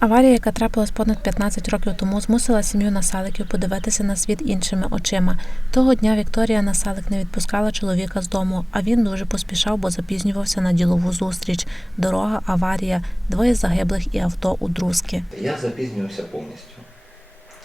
Аварія, яка трапилась понад 15 років тому, змусила сім'ю Насаликів подивитися на світ іншими очима. Того дня Вікторія Насалик не відпускала чоловіка з дому, а він дуже поспішав, бо запізнювався на ділову зустріч. Дорога, аварія, двоє загиблих і авто у друзки. Я запізнювався повністю.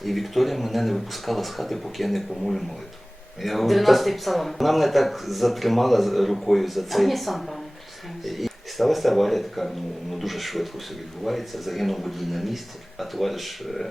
І Вікторія мене не випускала з хати, поки я не помолю молитву. Я говорю, 90-й псалом. вона мене так затримала з- рукою за Це цей. мені сон пам'ять. І сталася аварія така, ну, ну дуже швидко все відбувається. Загинув водій на місці, а товариш е,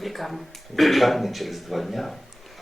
В лікарні. в лікарні через два дня.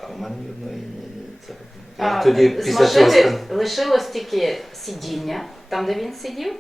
А в мене ні одної ні, ні, це. Я А, тоді з після цього машини сказав, лишилось тільки сидіння, там, де він сидів.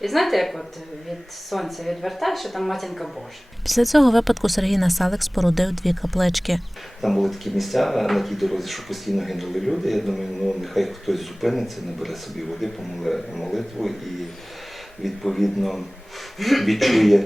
І знаєте, як от від сонця відвертаєш, що там матінка Божа. Після цього випадку Сергій Насалик спорудив дві каплички. Там були такі місця на тій дорозі, що постійно гинули люди. Я думаю, ну нехай хтось зупиниться, набере собі води, помоле молитву і відповідно відчує,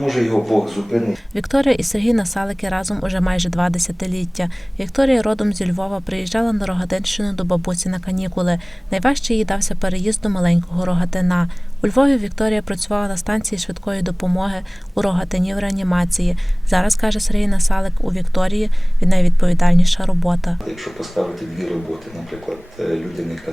може його Бог зупинить. Вікторія і Сергій Насалики разом уже майже два десятиліття. Вікторія родом зі Львова приїжджала на Рогатинщину до бабусі на канікули. Найважче їй дався переїзд до маленького Рогатина. У Львові Вікторія працювала на станції швидкої допомоги у Рогатині в реанімації. Зараз каже Сергій Насалик, у Вікторії від найвідповідальніша робота. Якщо поставити дві роботи, наприклад, е, людина, яка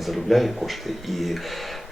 заробляє кошти, і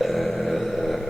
е,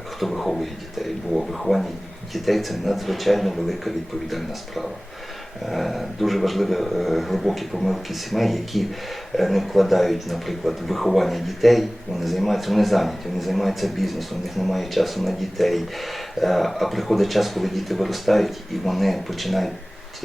хто виховує дітей, бо виховання дітей це надзвичайно велика відповідальна справа. Е, Дуже важливі е, глибокі помилки сімей, які не вкладають, наприклад, виховання дітей, вони займаються, вони зайняті, вони займаються бізнесом, у них немає часу на дітей. Е, А приходить час, коли діти виростають і вони починають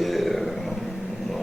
е, ну,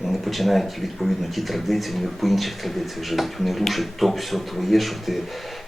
вони починають відповідно ті традиції, вони по інших традиціях живуть. Вони рушать то все твоє, що ти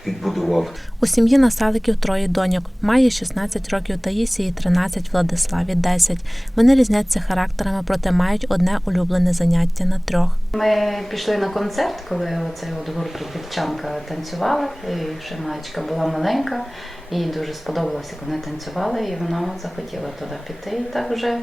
відбудував. У сім'ї Насаликів троє доньок. Має 16 років Таїсії, 13, Владиславі 10. Вони різняться характерами, проте мають одне улюблене заняття на трьох. Ми пішли на концерт, коли оцей от гурт Півчанка танцювала, і ще маєчка була маленька, їй дуже сподобалося, як вони танцювали, і вона захотіла туди піти. І так вже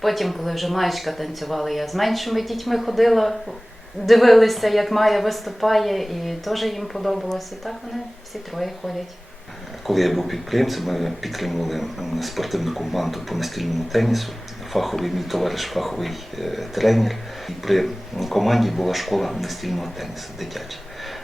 потім, коли вже маєчка танцювала, я з меншими дітьми ходила, дивилися, як Майя виступає, і теж їм подобалось. І так вони всі троє ходять. Коли я був підприємцем, ми підтримували спортивну команду по настільному тенісу. Фаховий мій товариш, фаховий е, тренер. І при команді була школа настільного тенісу дитяча,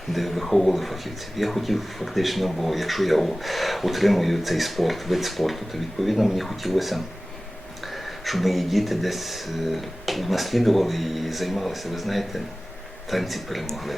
де виховували фахівців. Я хотів фактично, бо якщо я утримую цей спорт, вид спорту, то відповідно мені хотілося, щоб мої діти десь е, унаслідували і займалися. Ви знаєте, танці перемогли.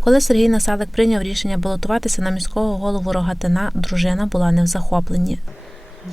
Коли Сергій Насалик прийняв рішення балотуватися на міського голову Рогатина, дружина була не в захопленні.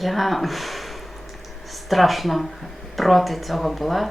Я страшно проти цього була,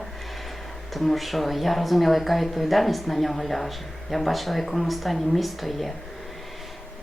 тому що я розуміла, яка відповідальність на нього ляже. Я бачила, в якому стані місто є.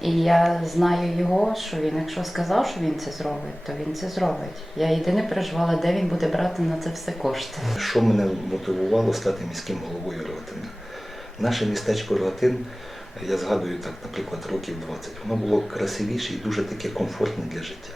І я знаю його, що він, якщо сказав, що він це зробить, то він це зробить. Я єдине переживала, де він буде брати на це все кошти. Що мене мотивувало стати міським головою Рогатина? Наше містечко Рогатин, я згадую так, наприклад, років 20, воно було красивіше і дуже таке комфортне для життя.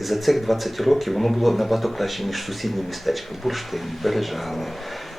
І за цих 20 років воно було набагато краще, ніж сусідні містечка Бурштин, Бережани,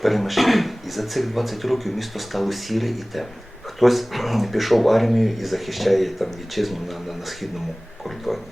Перемишлення. І за цих 20 років місто стало сіре і темне. Хтось пішов в армію і захищає там вітчизну на, на, на східному кордоні.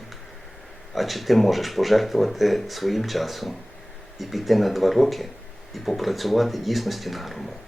А чи ти можеш пожертвувати своїм часом і піти на два роки і попрацювати дійсності на громаду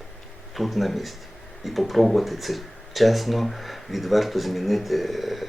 тут на місці, і попробувати це чесно, відверто змінити е,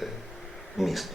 місто.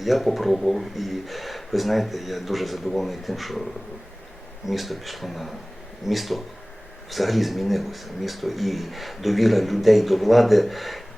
І я попробував, і ви знаєте, я дуже задоволений тим, що місто пішло на місто взагалі змінилося. Місто і довіра людей до влади,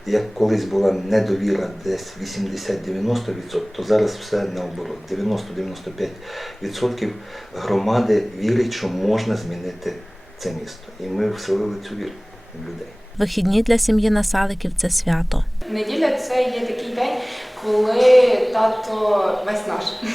як колись була недовіра десь 80-90%, то зараз все наоборот. 90-95% громади вірять, що можна змінити це місто. І ми вселили цю віру в людей. Вихідні для сім'ї Насаликів це свято. Неділя це є такий день, коли тато весь наш.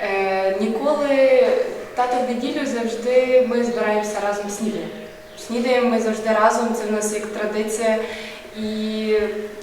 Е, ніколи тато в неділю завжди ми збираємося разом снідаємо. Снідаємо ми завжди разом, це в нас як традиція. І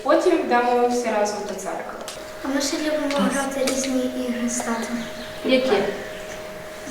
потім йдемо всі разом до церкви. А ми ще любимо грати різні ігри з татом. Які?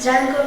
Джанго,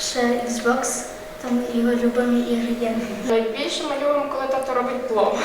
ще Xbox, там його любимі ігри є. Найбільше ми любимо, коли тато робить плов.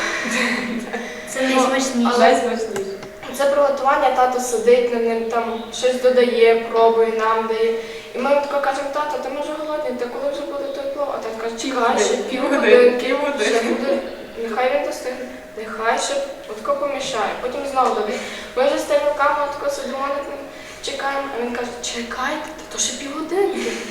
Це найсмачніше. Але смачніше. Це приготування, тато сидить над ним, там щось додає, пробує, нам дає. І ми тако кажемо, тато, ти може голодний, та коли вже буде той плов? А тато каже, чекай, ще півгодинки, ще буде. Нехай він достигне, нехай ще отко помішає, потім знову додає. Ми вже з тарілками отко сидимо над ним, чекаємо, а він каже, чекайте, то ще півгодинки.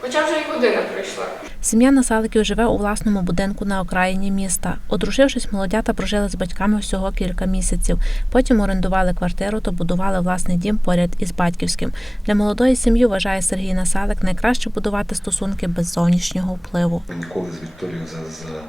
Хоча вже і година пройшла. Сім'я Насаликів живе у власному будинку на окраїні міста. Одружившись, молодята прожили з батьками всього кілька місяців. Потім орендували квартиру та будували власний дім поряд із батьківським. Для молодої сім'ї вважає Сергій Насалик найкраще будувати стосунки без зовнішнього впливу. Ми ніколи з Вікторією за, за,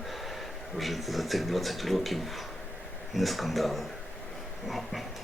вже за цих 20 років не скандалили.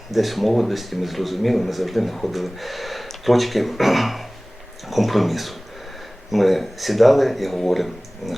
Десь в молодості ми зрозуміли, ми завжди знаходили точки компромісу. Ми сідали і говоримо,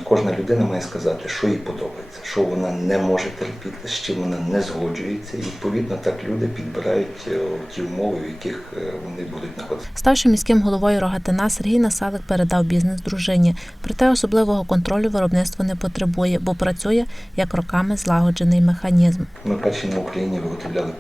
кожна людина має сказати, що їй подобається, що вона не може терпіти, з чим вона не згоджується. І відповідно так люди підбирають е, ті умови, в яких е, вони будуть знаходитися. Ставши міським головою Рогатина, Сергій Насалик передав бізнес дружині. Проте особливого контролю виробництво не потребує, бо працює як роками злагоджений механізм. Ми перші на Україні виготовляли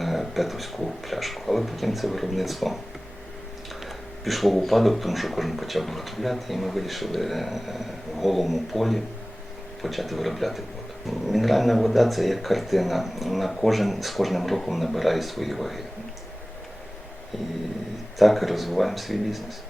е, петовську пляшку, але потім це виробництво пішло в упадок, тому що кожен почав виготовляти, і ми вирішили е, в голому полі почати виробляти воду. Мінеральна вода це як картина, вона кожен, з кожним роком набирає свої ваги. І так розвиваємо свій бізнес.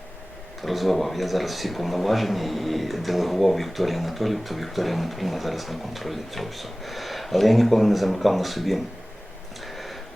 Розвивав. Я зараз всі повноваження і делегував Вікторії Анатолію, то Вікторія Анатоліївна зараз на контролі цього всього. Але я ніколи не замикав на собі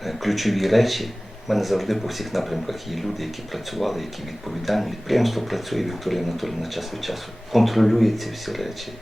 е, ключові речі. У мене завжди по всіх напрямках є люди, які працювали, які відповідальні. Підприємство працює, Вікторія Анатоліївна час від часу контролює ці всі речі.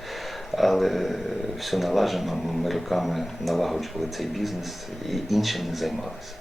Але все налажено, ми роками налагоджували цей бізнес і іншим не займалися.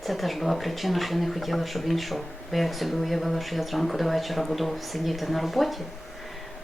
Це теж була причина, що я не хотіла, щоб він йшов. Бо я собі уявила, що я зранку до вечора буду сидіти на роботі.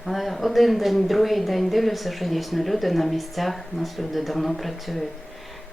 Але один день, другий день дивлюся, що дійсно люди на місцях, у нас люди давно працюють.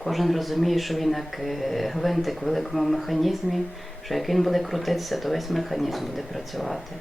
Кожен розуміє, що він як е, гвинтик в великому механізмі, що як він буде крутитися, то весь механізм буде працювати.